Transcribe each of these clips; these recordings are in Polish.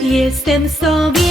Jestem sobie.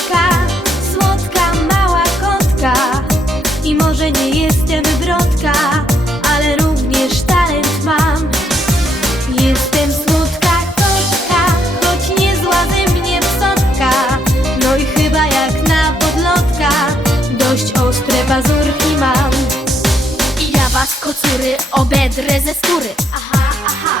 kocury obedrę ze skóry. Aha, aha.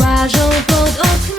Łażą pod okno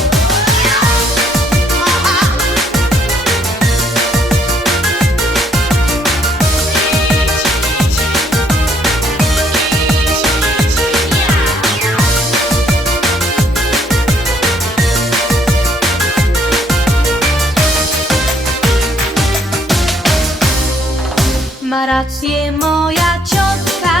ma rację moja ciotka,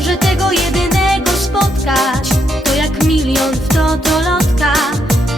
że tego jedynego spotkać To jak milion w totolotka,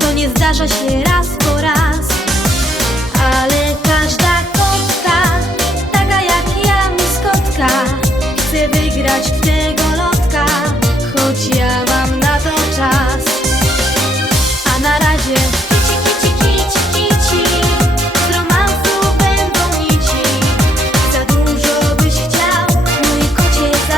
to nie zdarza się